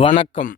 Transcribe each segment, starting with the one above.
வணக்கம்.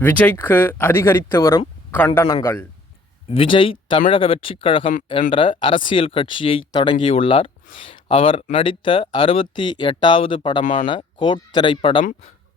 விஜய்க்கு அதிகரித்து வரும் கண்டனங்கள். விஜய் தமிழக வெற்றிக் கழகம் என்ற அரசியல் கட்சியை தொடங்கியுள்ளார். அவர் நடித்த அறுபத்தி எட்டாவது படமான கோட் திரைப்படம்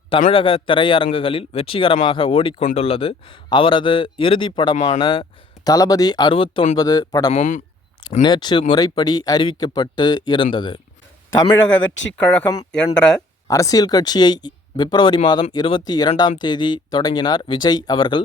தமிழக திரையரங்குகளில் வெற்றிகரமாக ஓடிக்கொண்டுள்ளது. அவரது இறுதி படமான தளபதி அறுபத்தொன்பது படமும் நேற்று முறைப்படி அறிவிக்கப்பட்டு இருந்தது. தமிழக வெற்றிக் கழகம் என்ற அரசியல் கட்சியை பிப்ரவரி மாதம் இருபத்தி இரண்டாம் தேதி தொடங்கினார் விஜய் அவர்கள்.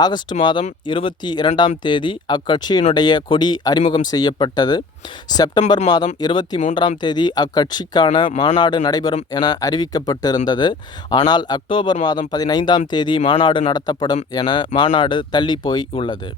ஆகஸ்ட் மாதம் இருபத்தி இரண்டாம் தேதி அக்கட்சியினுடைய கொடி அறிமுகம் செய்யப்பட்டது. செப்டம்பர் மாதம் இருபத்தி மூன்றாம் தேதி அக்கட்சிக்கான மாநாடு நடைபெறும் என அறிவிக்கப்பட்டிருந்தது. ஆனால் அக்டோபர் மாதம் பதினைந்தாம் தேதி மாநாடு நடத்தப்படும் என மாநாடு தள்ளி போய் உள்ளது.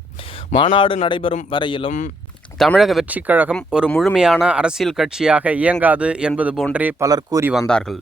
மாநாடு நடைபெறும் வரையிலும் தமிழக வெற்றிக் கழகம் ஒரு முழுமையான அரசியல் கட்சியாக இயங்காது என்பது போன்றே பலர் கூறி வந்தார்கள்.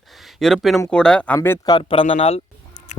இருப்பினும் கூட அம்பேத்கர் பிறந்தநாள்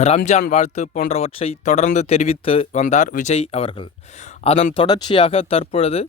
ரம்ஜான் வாழ்த்து போன்றவற்றை தொடர்ந்து தெரிவித்து வந்தார் விஜய் அவர்கள். அதன் தொடர்ச்சியாக தற்பொழுது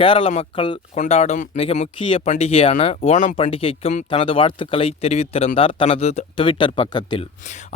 கேரள மக்கள் கொண்டாடும் மிக முக்கிய பண்டிகையான ஓணம் பண்டிகைக்கும் தனது வாழ்த்துக்களை தெரிவித்திருந்தார் தனது ட்விட்டர் பக்கத்தில்.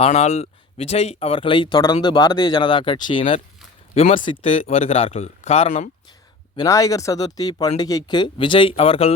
ஆனால் விஜய் அவர்களை தொடர்ந்து பாரதிய ஜனதா கட்சியினர் விமர்சித்து வருகிறார்கள். காரணம் விநாயகர் சதுர்த்தி பண்டிகைக்கு விஜய் அவர்கள்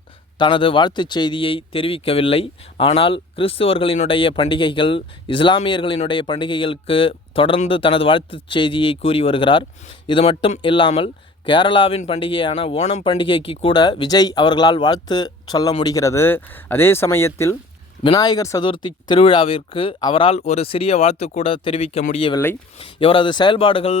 தனது வாழ்த்துச் செய்தியை தெரிவிக்கவில்லை. ஆனால் கிறிஸ்துவர்களினுடைய பண்டிகைகள் இஸ்லாமியர்களினுடைய பண்டிகைகளுக்கு தொடர்ந்து தனது வாழ்த்துச் செய்தியை கூறி வருகிறார். இது மட்டும் இல்லாமல் கேரளாவின் பண்டிகையான ஓணம் பண்டிகைக்கு கூட விஜய் அவர்களால் வாழ்த்து சொல்ல முடிகிறது. அதே சமயத்தில் விநாயகர் சதுர்த்தி திருவிழாவிற்கு அவரால் ஒரு சிறிய வாழ்த்து கூட தெரிவிக்க முடியவில்லை. இவரது செயல்பாடுகள்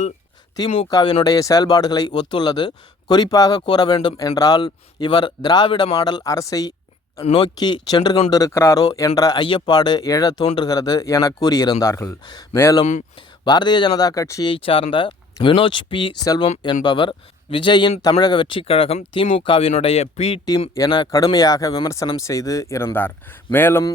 திமுகவினுடைய செயல்பாடுகளை ஒத்துள்ளது. குறிப்பாக கூற வேண்டும் என்றால் இவர் திராவிட மாடல் அரசை நோக்கி சென்று கொண்டிருக்கிறாரோ என்ற ஐயப்பாடு எழ தோன்றுகிறது என கூறியிருந்தார்கள். மேலும் பாரதிய ஜனதா கட்சியைச் சார்ந்த வினோஜ் பி. செல்வம் என்பவர் விஜயின் தமிழக வெற்றிக் கழகம் திமுகவினுடைய பி டீம் என கடுமையாக விமர்சனம் செய்து இருந்தார். மேலும்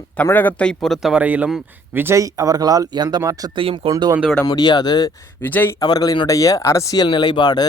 தமிழகத்தை பொறுத்தவரையிலும் விஜய் அவர்களால் எந்த மாற்றத்தையும் கொண்டு வந்துவிட முடியாது. விஜய் அவர்களினுடைய அரசியல் நிலைப்பாடு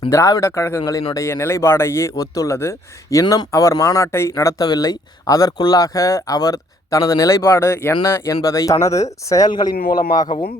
திராவிட கழகங்களினுடைய நிலைப்பாடையே ஒத்துள்ளது. இன்னும் அவர் மாநாட்டை நடத்தவில்லை. அதற்குள்ளாக அவர் தனது நிலைப்பாடு என்ன என்பதை தனது செயல்களின் மூலமாகவும்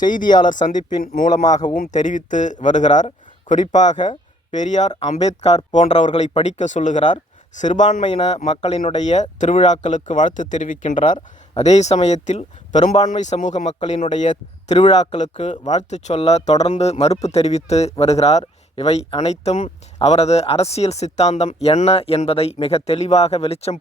செய்தியாளர் சந்திப்பின் மூலமாகவும் தெரிவித்து வருகிறார். குறிப்பாக பெரியார் அம்பேத்கர் போன்றவர்களை படிக்க சொல்லுகிறார். சிறுபான்மையின மக்களினுடைய திருவிழாக்களுக்கு வாழ்த்து தெரிவிக்கின்றார். அதே சமயத்தில் பெரும்பான்மை சமூக மக்களினுடைய திருவிழாக்களுக்கு வாழ்த்து சொல்ல தொடர்ந்து மறுப்பு தெரிவித்து வருகிறார். இவை அனைத்தும் அவரது அரசியல் சித்தாந்தம் என்ன என்பதை மிக தெளிவாக வெளிச்சம்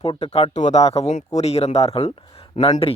போட்டு காட்டுவதாகவும் கூறியிருந்தார்கள். நன்றி.